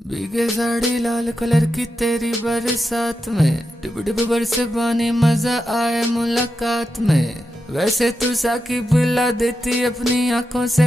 भीगे साड़ी लाल कलर की तेरी बरसात में, डिब डिब बरस पानी मज़ा आए मुलाकात में। वैसे तू साकी बुला देती अपनी आँखों से,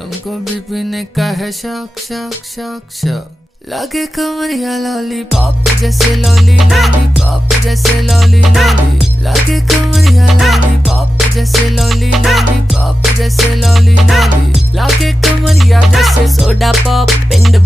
हमको भी पीने का है शौक शौक शौक शौक। लागे कमरिया लॉली पॉप जैसे लॉली लॉली पॉप जैसे लॉली लॉली लागे कमरिया लॉली पॉप जैसे लॉली लॉली पॉप जैसे लॉली लॉली लागे कमरिया जैसे सोडा pop, पिंड the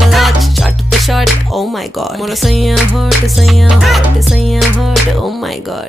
shorty. Oh my god. Wanna say I'm hard, I say I'm hard, I say I'm hard. Oh